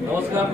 नमस्कार.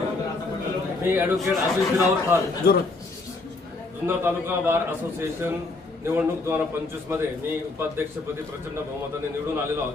मी advocate Ashish Raut Khan. Junnar taluka bar association निवडणूक दोन हजार पंचवीसमध्ये मी उपाध्यक्षपदी प्रचंड बहुमताने निवडून आलेलो आहोत.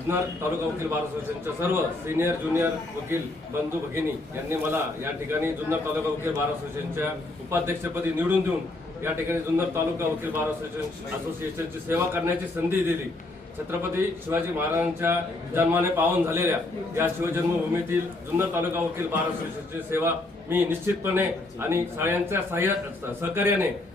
जुन्नर तालुका वकील बार असोसिएशनच्या सर्व सिनियर ज्युनियर वकील बंधू भगिनी यांनी मला या ठिकाणी जुन्नर तालुका वकील बार असोसिएशनच्या उपाध्यक्षपदी निवडून देऊन या ठिकाणी जुन्नर तालुका वकील बार असोसिएशन असोसिएशनची सेवा करण्याची संधी दिली. छत्रपती शिवाजी महाराजांच्या जन्माने पावन झालेल्या या शिवजन्मभूमीतील जुन्नर तालुका वकील बार असोसिएशनची सेवा मी निश्चितपणे आणि सगळ्यांच्या सहाय्य सहकार्याने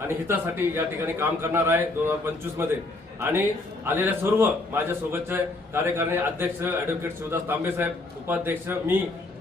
आणि हितासाठी या ठिकाणी काम करणार आहे दोन हजार पंचवीसमध्ये. आणि आलेल्या सर्व माझ्या सोबतचे कार्यकारिणी अध्यक्ष ऍडव्होकेट शिवदास तांबे साहेब उपाध्यक्ष मी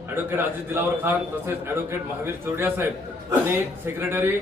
ऍडव्होकेट अजित दिलावर खान तसेच ऍडव्होकेट महावीर चौडिया साहेब आणि सेक्रेटरी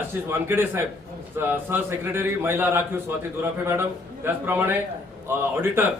आशिष वानखेडे साहेब सह सेक्रेटरी महिला राखीव स्वाती दुराफे मॅडम त्याचप्रमाणे ऑडिटर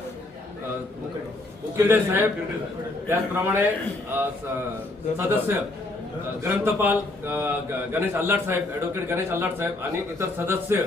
अ, उकिरडे साहेब त्याचप्रमाणे स- सदस्य ग्रंथपाल ग- गणेश अल्लाट साहेब ऍडव्होकेट गणेश अल्लाट साहेब आणि इतर सदस्य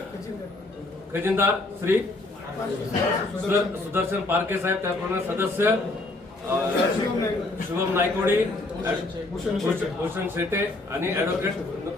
खजिनदार श्री सुदर्शन पारखे साहेब त्याचप्रमाणे सदस्य शुभम नायकोडी भूषण शेटे आणि ऍडव्होकेट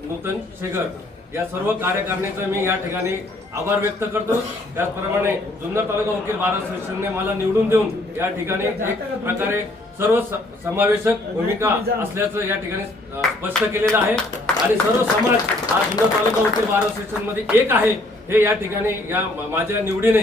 नूतन शेगर या सर्व कार्यकारिणीचं मी या ठिकाणी आभार व्यक्त करतो. त्याचप्रमाणे जुन्नर तालुका वकील बार सेशनने मला निवडून देऊन या ठिकाणी एक प्रकारे सर्व स- समावेशक भूमिका असल्याचं या ठिकाणी स्पष्ट केलेलं आहे. आणि सर्व समाज हा जुन्नर तालुका वकील बार सेशनमध्ये एक आहे. हे या ठिकाणी या माझ्या निवडीने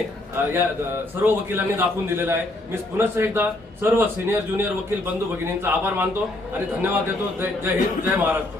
या सर्व वकिलांनी दाखवून दिलेलं आहे. मी पुनश्च एकदा सर्व सिनियर ज्युनियर वकील बंधू भगिनींचा आभार मानतो आणि धन्यवाद देतो. जय जय हिंद जय महाराष्ट्र.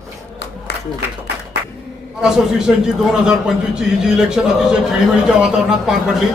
असोसिएशनची दोन हजार पंचवीसची ही जी इलेक्शन अतिशय खेळीमेळीच्या वातावरणात पार पडली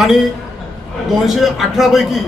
आणि दोनशे अठरापैकी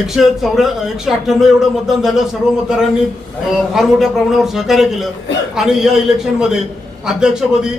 एकशे चौऱ्या एकशे अठ्ठ्याण्णव एवढं मतदान झालं. सर्व मतदारांनी फार मोठ्या प्रमाणावर सहकार्य केलं आणि या इलेक्शनमध्ये अध्यक्षपदी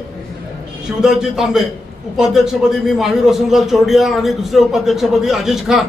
शिवदासजी तांबे उपाध्यक्षपदी मी महावीर वसंतलाल चोरडिया आणि दुसरे उपाध्यक्षपदी अजिज खान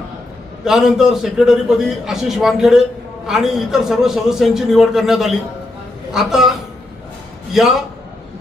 त्यानंतर सेक्रेटरीपदी आशिष वानखेडे आणि इतर सर्व सदस्यांची निवड करण्यात आली. आता या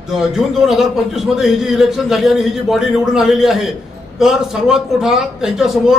द- जून दोन हजार पंचवीसमध्ये ही जी इलेक्शन झाली आणि ही जी बॉडी निवडून आलेली आहे तर सर्वात मोठा त्यांच्यासमोर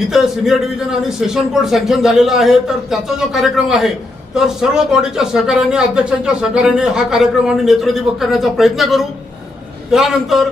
इथे सिनियर डिव्हिजन आणि सेशन कोर्ट सँक्शन झालेला आहे तर त्याचा जो कार्यक्रम आहे तर सर्व बॉडीच्या सहकार्याने अध्यक्षांच्या सहकार्याने हा कार्यक्रम आम्ही नेत्रदीपक करण्याचा प्रयत्न करू. त्यानंतर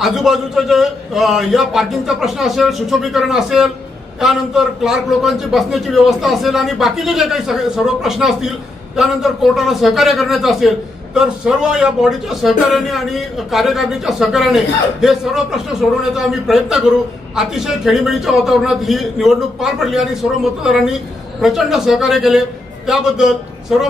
आजूबाजूचं जे या पार्किंगचा प्रश्न असेल सुशोभीकरण असेल त्यानंतर क्लार्क लोकांची बसण्याची व्यवस्था असेल आणि बाकीचे जे काही सगळे- सर्व प्रश्न असतील त्यानंतर कोर्टाला सहकार्य करण्याचं असेल तर सर्व या बॉडीच्या सहकार्याने आणि कार्यकारिणीच्या सहकार्याने हे सर्व प्रश्न सोडवण्याचा आम्ही प्रयत्न करू. अतिशय खेळीमेळीच्या वातावरणात ही निवडणूक पार पडली आणि सर्व मतदारांनी प्रचंड सहकार्य केले. त्याबद्दल सर्व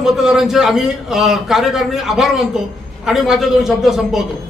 मतदारांचे आम्ही कार्यकारिणी आभार मानतो आणि माझे दोन शब्द संपवतो.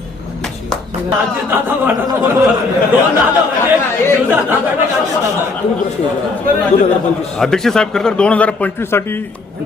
अध्यक्ष साहेब खरं तर दोन हजार पंचवीससाठी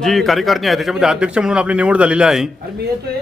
जी कार्यकारिणी आहे त्याच्यामध्ये अध्यक्ष म्हणून आपली निवड झालेली आहे.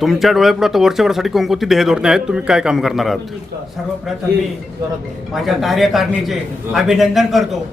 तुमच्या डोळ्यापुढे आता वर्षभरासाठी कोणकोणती ध्येय धोरणे आहेत? तुम्ही काय काम करणार आहात? सर्वप्रथम मी माझ्या कार्यकारिणीचे अभिनंदन करतो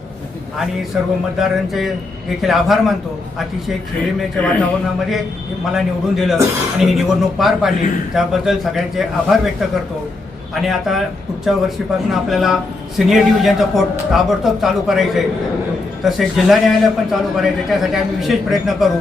आणि सर्व मतदारांचे देखील आभार मानतो. अतिशय खेळीमेळीच्या वातावरणामध्ये मला निवडून दिलं आणि ही निवडणूक पार पाडली. त्याबद्दल सगळ्यांचे आभार व्यक्त करतो. आणि आता पुढच्या वर्षीपासून आपल्याला सिनियर डिव्हिजनचं कोर्ट ताबडतोब चालू करायचं आहे तसेच जिल्हा न्यायालय पण चालू करायचं आहे त्यासाठी आम्ही विशेष प्रयत्न करू.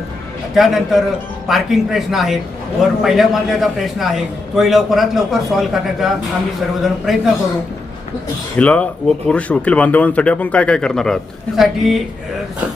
त्यानंतर पार्किंग प्रश्न आहेत. वर पहिल्या मजल्याचा प्रश्न आहे. तोही लवकरात लवकर सॉल्व्ह करण्याचा आम्ही सर्वजण प्रयत्न करू. हिला व पुरुष वकील बांधवांसाठी आपण काय काय करणार आहात? त्यासाठी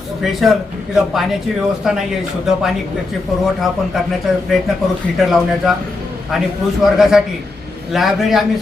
स्पेशल तिथं पाण्याची व्यवस्था नाही आहे शुद्ध पाणीचे पुरवठा आपण करण्याचा प्रयत्न करू. फिल्टर लावण्याचा. आणि पुरुष वर्गासाठी लायब्ररी आम्ही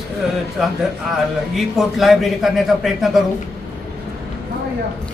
ई कोर्ट लायब्ररी करण्याचा प्रयत्न करू.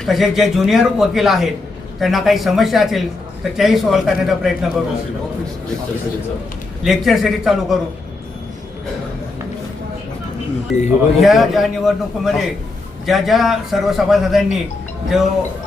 तसेच जे ज्युनियर वकील आहेत त्यांना काही समस्या असेल तर त्याही सॉल्व्ह करण्याचा प्रयत्न करू. लेक्चर सिरीज चालू करू. ह्या ज्या निवडणुकीमध्ये ज्या ज्या सर्व सभासदांनी जो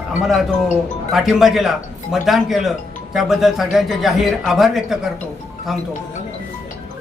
आम्हाला जो पाठिंबा दिला मतदान केलं त्याबद्दल सगळ्यांचे जाहीर आभार व्यक्त करतो थांबतो.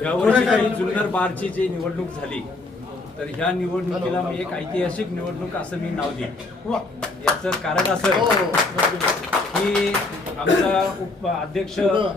यावर्षी जुन्नर बारची जी निवडणूक झाली तर ह्या निवडणुकीला मी एक ऐतिहासिक निवडणूक असं मी नाव देईन. याचं कारण असं की आमचा उप अध्यक्ष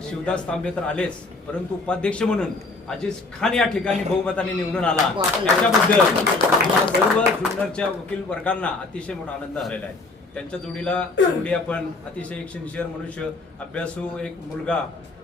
शिवदास तांबे तर आलेच परंतु उपाध्यक्ष म्हणून अजिज खान या ठिकाणी बहुमताने निवडून आला. याच्याबद्दल आम्हाला सर्व जुन्नरच्या वकील वर्गांना अतिशय मोठा आनंद झालेला आहे. त्यांच्या जोडीला जोडी आपण अतिशय एक सिन्सिअर मनुष्य अभ्यासू एक मुलगा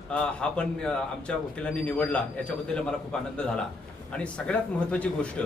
हा पण आमच्या वकिलांनी निवडला. याच्याबद्दल मला खूप आनंद झाला. आणि सगळ्यात महत्वाची गोष्ट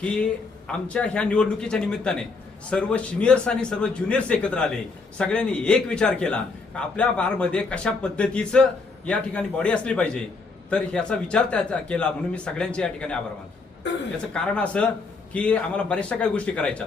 की आमच्या ह्या निवडणुकीच्या निमित्ताने सर्व सिनियर्स आणि सर्व ज्युनियर्स एकत्र आले. सगळ्यांनी एक विचार केला आपल्या बारमध्ये कशा पद्धतीचं या ठिकाणी बॉडी असली पाहिजे? तर ह्याचा विचार त्याचा केला. म्हणून मी सगळ्यांचे या ठिकाणी आभार मानतो. याचं कारण असं की आम्हाला बऱ्याचशा काही गोष्टी करायच्या.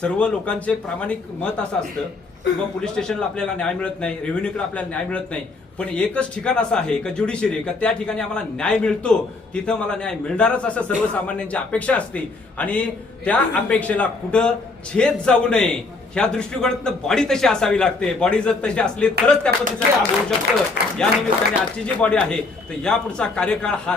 सर्व लोकांचे प्रामाणिक मत असं असतं किंवा पोलीस स्टेशनला आपल्याला न्याय मिळत नाही रेव्हेन्यूकडे आपल्याला न्याय मिळत नाही. पण एकच ठिकाण असं आहे का ज्युडिशरी का त्या ठिकाणी आम्हाला न्याय मिळतो. तिथं मला न्याय मिळणारच असं सर्वसामान्यांची अपेक्षा असते. आणि त्या अपेक्षेला कुठं छेद जाऊ नये ह्या दृष्टिकोनातून बॉडी तशी असावी लागते. बॉडी जर तशी असली तरच त्या पद्धतीचं काम होऊ शकतं. या निमित्ताने आजची जी बॉडी आहे तर या पुढचा कार्यकाळ हा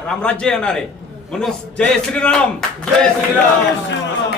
रामराज्य येणार आहे. म्हणून जय श्रीराम! जय श्रीराम!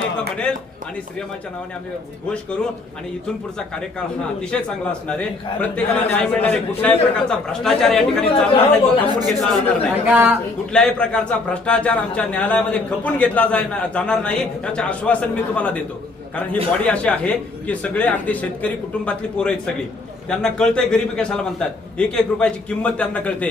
एकदा म्हणेल आणि श्रीरामाच्या नावाने आम्ही घोष करू आणि इथून पुढचा कार्यकाळ हा अतिशय चांगला असणार आहे. प्रत्येकाला न्याय मिळणार आहे कुठल्याही प्रकारचा भ्रष्टाचार या ठिकाणी चालणार नाही तो खपून घेतला जाणार नाही. कुठल्याही प्रकारचा भ्रष्टाचार आमच्या न्यायालयामध्ये खपून घेतला जाणार नाही याचे आश्वासन मी तुम्हाला देतो. कारण ही बॉडी अशी आहे की सगळे अगदी शेतकरी कुटुंबातली पोरं आहेत सगळी. त्यांना कळतंय गरिबी कशाला म्हणतात. एक एक रुपयाची किंमत त्यांना कळते.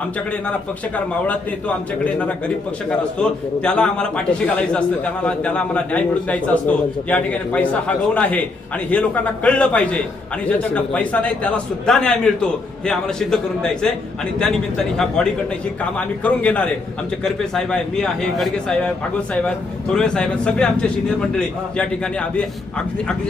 आमच्याकडे येणारा पक्षकार मावळात येतो आमच्याकडे येणारा गरीब पक्षकार असतो. त्याला आम्हाला पाठीशी घालायचं असतं त्याला त्याला आम्हाला न्याय मिळून द्यायचा असतो. या ठिकाणी पैसा हा गौण आहे. आणि हे लोकांना कळलं पाहिजे. आणि ज्याच्याकडे पैसा नाही त्याला सुद्धा न्याय मिळतो हे आम्हाला सिद्ध करून द्यायचंय. आणि त्या निमित्ताने ह्या बॉडीकडनं ही काम आम्ही करून घेणार आहे. आमचे करपे साहेब आहे मी आहे गडगे साहेब आहे भागवत साहेब आहेत थोरवे साहेब आहेत सगळे आमचे सिनियर मंडळी या ठिकाणी अगदी अगदी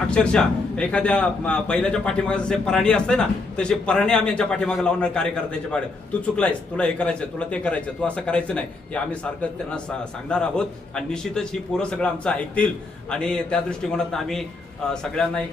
अक्षरशः एखाद्या बैलाच्या पाठीमागे जसे पराणी असते ना तसे पराणे आम्ही यांच्या पाठीमागे लावणार कार्यकर्त्याच्या पाठे तू चुकलायस तुला हे करायचं तुला ते करायचं तू असं करायचं नाही. हे आम्ही सारखं त्यांना सांगणार आहोत. आणि निश्चितच ही पोरं सगळं आमचं ऐकतील. आणि त्या दृष्टिकोनातून आम्ही सगळ्यांना एक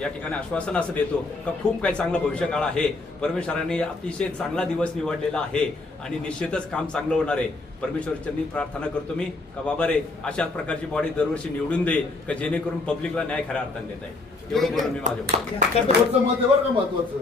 या ठिकाणी आश्वासन असं देतो का खूप काही चांगलं भविष्यकाळ आहे. परमेश्वराने अतिशय चांगला दिवस निवडलेला आहे आणि निश्चितच काम चांगलं होणार आहे. परमेश्वरच्यांनी प्रार्थना करतो मी का बाबा रे अशाच प्रकारची बॉडी दरवर्षी निवडून दे का जेणेकरून पब्लिकला न्याय खऱ्या अर्थाने देता येईल. एवढं बोलून मी माझ्या महत्वाचं मत आहे बरं का महत्वाचं.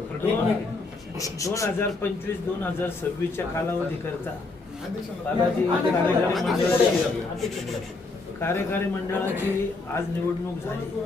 दोन हजार पंचवीस दोन हजार सव्वीसच्या कालावधी करता कार्यकारी मंडळाची आज निवडणूक झाली.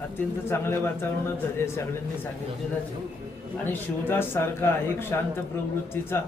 अत्यंत चांगल्या वातावरणात झाली सगळ्यांनी सांगितलेलं आणि शिवदास सारखा एक शांत प्रवृत्तीचा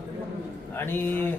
आणि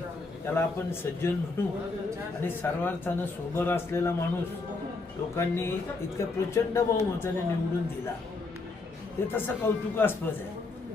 त्याला आपण सज्जन म्हणू. आणि सर्वार्थानं सोबर असलेला माणूस लोकांनी इतक्या प्रचंड बहुमताने निवडून दिला. ते तसं कौतुकास्पद आहे.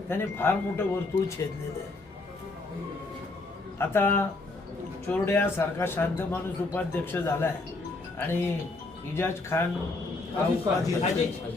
त्याने फार मोठं वर्तुळ छेदलेलं आहे. आता चोरड्यासारखा शांत माणूस उपाध्यक्ष झाला आहे आणि इजाज खान हा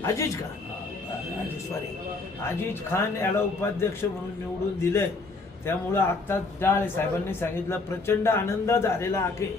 अजिज खान सॉरी अजिज खान याला उपाध्यक्ष म्हणून निवडून दिलंय त्यामुळं आता डाळे साहेबांनी सांगितलं प्रचंड आनंद झालेला आहे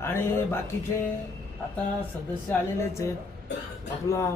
आणि बाकीचे आता सदस्य आलेलेच आहेत आपला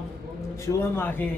शिवम आहे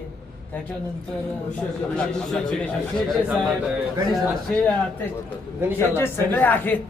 त्याच्यानंतर असे हे सगळे आहेत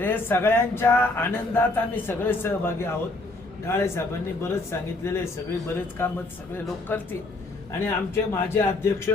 ते सगळ्यांच्या आनंदात आम्ही सगळे सहभागी आहोत. डाळे साहेबांनी बरंच सांगितलेले सगळे बरेच काम सगळे लोक करतील. आणि आमचे माझे अध्यक्ष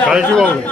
काळजी व्हावी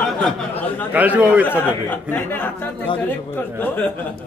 काळजी सध्या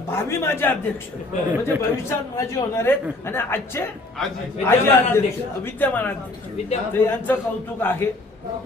भावी माझे अध्यक्ष. म्हणजे भविष्यात माझे होणार आहेत. आणि आजचे आजी. अध्यक्ष विद्यमान अध्यक्ष. यांचं कौतुक आहे.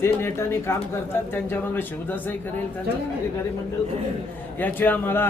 ते नेटाने काम करतात. त्यांच्या मागे शिवदासही करेल. त्यांचं कार्यकारी मंडळ करेल. याची आम्हाला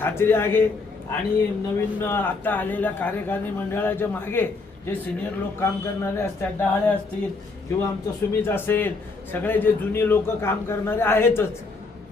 खात्री आहे. आणि नवीन आता आलेल्या कार्यकारिणी मंडळाच्या मागे जे सिनियर लोक काम करणारे असतात डहाळे असतील किंवा आमचं सुमित असेल सगळे जे जुनी लोक काम करणारे आहेतच.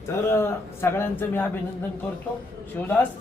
तर सगळ्यांचं मी अभिनंदन करतो. शिवदास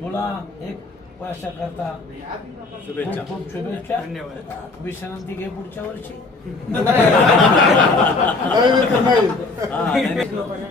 तुला एक वर्षाकरता शुभेच्छा. खूप शुभेच्छा. विश्रांती घे पुढच्या वर्षी.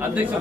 अध्यक्ष.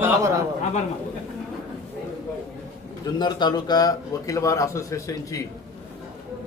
जुन्नर तालुका वकील बार असोसिएशनची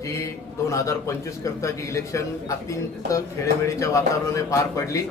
जी दोन हजार पंचवीस करता जी इलेक्शन अत्यंत खेळेमेळीच्या वातावरणाने पार पडली.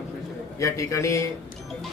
या ठिकाणी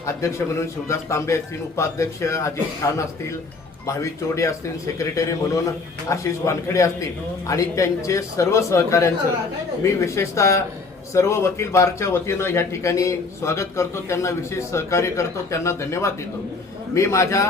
अध्यक्ष म्हणून शिवदास तांबे असतील उपाध्यक्ष अजित खान असतील भावी चोडे असतील सेक्रेटरी म्हणून आशिष वानखेडे असतील आणि त्यांचे सर्व सहकाऱ्यांचं. मी विशेषतः सर्व वकील बारच्या वतीनं या ठिकाणी स्वागत करतो त्यांना विशेष सहकार्य करतो त्यांना धन्यवाद देतो. मी माझ्या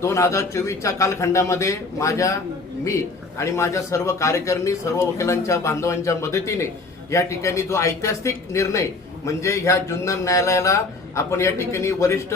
दोन हजार चोवीसच्या कालखंडामध्ये माझ्या मी आणि माझ्या सर्व कार्यकर्णी सर्व वकिलांच्या बांधवांच्या मदतीने या ठिकाणी जो ऐतिहासिक निर्णय म्हणजे ह्या जुन्नर न्यायालयाला आपण या ठिकाणी वरिष्ठ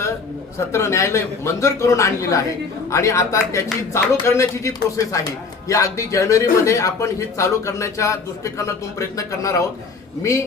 सत्र न्यायालय मंजूर करून आणलेलं आहे. आणि आता त्याची चालू करण्याची जी प्रोसेस आहे ही अगदी जानेवारीमध्ये आपण ही चालू करण्याच्या दृष्टिकोनातून प्रयत्न करणार आहोत. मी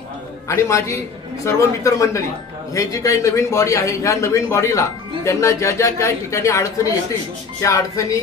आणि माझी सर्व मित्रमंडळी हे जी काही नवीन बॉडी आहे ह्या नवीन बॉडीला त्यांना ज्या ज्या काही ठिकाणी अडचणी येतील त्या अडचणी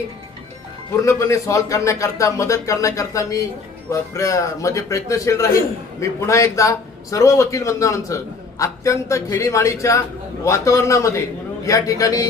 पूर्णपणे सॉल्व्ह करण्याकरता मदत करण्याकरता मी प्र- मध्ये प्रयत्नशील राहील मी पुन्हा एकदा सर्व वकील बंधवांचं अत्यंत खेडीमाडीच्या वातावरणामध्ये या ठिकाणी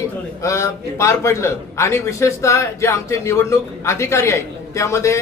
पार पडलं. आणि विशेषतः जे आमचे निवडणूक अधिकारी आहेत त्यामध्ये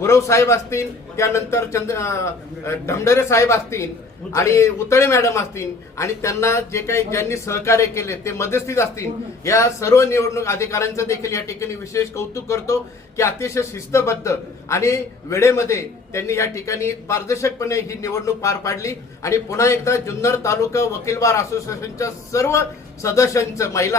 गुरव साहेब असतील त्यानंतर चंद्र धमडरे साहेब असतील आणि उतळे मॅडम असतील आणि त्यांना जे काही ज्यांनी सहकार्य केले ते मध्यस्थीत असतील. या सर्व निवडणूक अधिकाऱ्यांचं देखील या ठिकाणी विशेष कौतुक करतो की अतिशय शिस्तबद्ध आणि वेळेमध्ये त्यांनी या ठिकाणी पारदर्शकपणे ही निवडणूक पार पाडली. आणि पुन्हा एकदा जुन्नर तालुका वकील बार असोसिएशनच्या सर्व सदस्यांचं महिला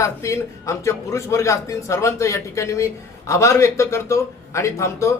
असतील आमचे पुरुष वर्ग असतील सर्वांचं या ठिकाणी मी आभार व्यक्त करतो आणि थांबतो.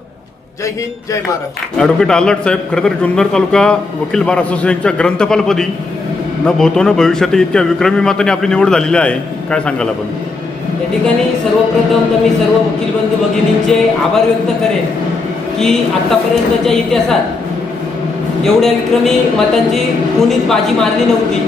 जय हिंद जय महाराष्ट्र. ॲडव्होकेट आलट साहेब खरं तर जुन्नर तालुका वकील बार असोसिएशनच्या ग्रंथपालपदी न भूतो न भविष्यात इतक्या विक्रमी माताने आपली निवड झालेली आहे. काय सांगाल आपण? या ठिकाणी सर्वप्रथम तर मी सर्व वकील बंधू भगिनींचे आभार व्यक्त करेन की आत्तापर्यंतच्या इतिहासात एवढ्या विक्रमी मतांची कोणीच बाजी मारली नव्हती.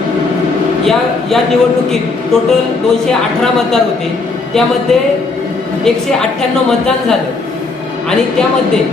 या या निवडणुकीत टोटल दोनशे अठरा मतदार होते. त्यामध्ये एकशे अठ्ठ्याण्णव मतदान झालं. आणि त्यामध्ये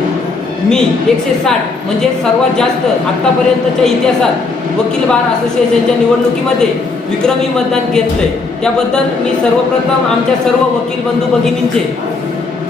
मी एकशे साठ म्हणजे सर्वात जास्त आत्तापर्यंतच्या इतिहासात वकील बार असोसिएशनच्या निवडणुकीमध्ये विक्रमी मतदान घेतलंय. त्याबद्दल मी सर्वप्रथम आमच्या सर्व वकील बंधू भगिनींचे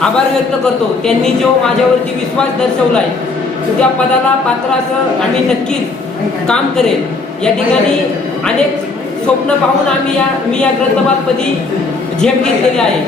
आभार व्यक्त करतो. त्यांनी जो माझ्यावरती विश्वास दर्शवला आहे त्या पदाला पात्र असं आम्ही नक्कीच काम करेल. या ठिकाणी अनेक स्वप्न पाहून आम्ही या मी या ग्रंथपालपदी झेप घेतलेली आहे.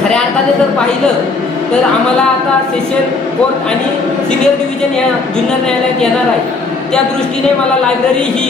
खऱ्या अर्थाने जर पाहिलं तर आम्हाला आता सेशन कोर्ट आणि सिनियर डिव्हिजन या जुन्नर न्यायालयात येणार आहे. त्या दृष्टीने मला लायब्ररी ही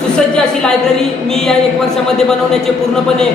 सुसज्ज अशी लायब्ररी मी या एक वर्षामध्ये बनवण्याचे पूर्णपणे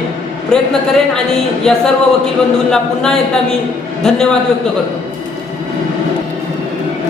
प्रयत्न करेन आणि या सर्व वकील बंधूंना पुन्हा एकदा मी धन्यवाद व्यक्त करतो.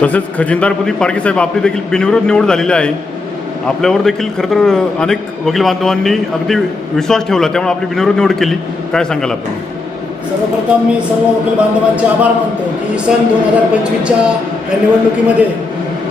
तसेच खजिनदारपदी पारखे साहेब आपली देखील बिनविरोध निवड झालेली आहे. आपल्यावर देखील खरं तर अनेक वकील बांधवांनी अगदी विश्वास ठेवला त्यामुळे आपली बिनविरोध निवड केली. काय सांगाल आपण? सर्वप्रथम मी सर्व वकील बांधवांचे आभार मानतो की सन दोन हजार पंचवीसच्या या निवडणुकीमध्ये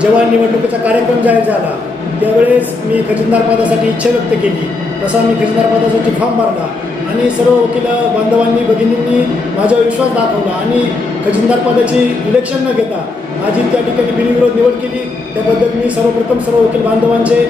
जेव्हा निवडणुकीचा कार्यक्रम जाहीर झाला त्यावेळेस मी खजिनदार पदासाठी इच्छा व्यक्त केली. तसा मी खजिनदार पदासाठी फॉर्म भरला आणि सर्व वकील बांधवांनी भगिनींनी माझ्यावर विश्वास दाखवला आणि खजिनदार पदाची इलेक्शन न घेता माझी त्या ठिकाणी बिनविरोध निवड केली. त्याबद्दल मी सर्वप्रथम सर्व वकील बांधवांचे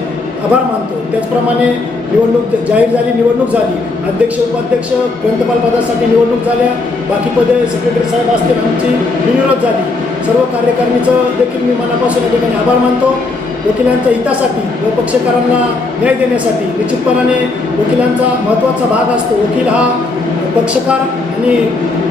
आभार मानतो. त्याचप्रमाणे निवडणूक जाहीर झाली निवडणूक झाली. अध्यक्ष उपाध्यक्ष ग्रंथपाल पदासाठी निवडणूक झाल्या. बाकी पदे सेक्रेटरी साहेब असतील आमची निवडणूक झाली. सर्व कार्यकारिणीचं देखील मी मनापासून या ठिकाणी आभार मानतो. वकिलांच्या हितासाठी व पक्षकारांना न्याय देण्यासाठी निश्चितपणाने वकिलांचा महत्त्वाचा भाग असतो. वकील हा पक्षकार आणि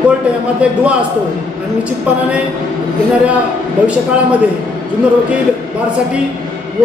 कोर्ट यामध्ये एक दुवा असतो. आणि निश्चितपणाने येणाऱ्या भविष्यकाळामध्ये जुन्नर वकील बारसाठी व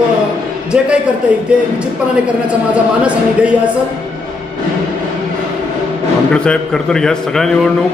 जे काही करता येईल ते निश्चितपणाने करण्याचा माझा मानस आणि ध्येय असेल. वानखेडे साहेब खरं तर ह्या सगळ्या निवडणूक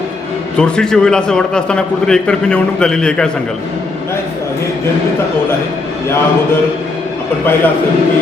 चोरशीची होईल असं वाटत असताना कुठेतरी एकतर्फी निवडणूक झालेली आहे काय सांगाल? नाही हे जनतेचा कौल आहे. या अगोदर आपण पाहिलं असेल की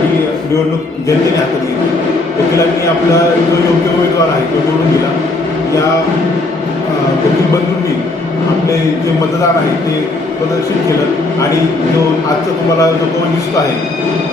ही निवडणूक जनतेने हातात घेतली. वकिलांनी आपला जो योग्य उमेदवार आहे तो निवडून दिला. या वकील बंधूंनी आपले जे मतदार आहे ते प्रदर्शित केलं. आणि जो आजचा तुम्हाला जो कोण दिसतो आहे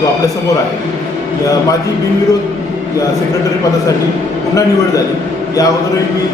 तो आपल्यासमोर आहे माझी बिनविरोध या सेक्रेटरी पदासाठी पुन्हा निवड झाली. या अगोदरही मी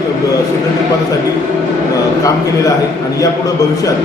अ, काम केलेलं आहे. आणि यापुढं भविष्यात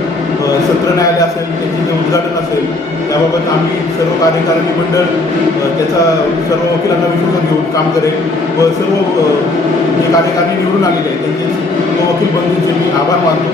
सत्र न्यायालय असेल त्याचे जे उद्घाटन असेल त्याबाबत आम्ही सर्व कार्यकारिणी मंडळ त्याचा सर्व वकिलांना विश्वासात घेऊन काम करेल व सर्व जे कार्यकारिणी निवडून आलेले आहेत त्यांचे सर्व वकील बंधूंचे मी आभार मानतो.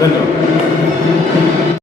धन्यवाद.